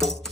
Boop.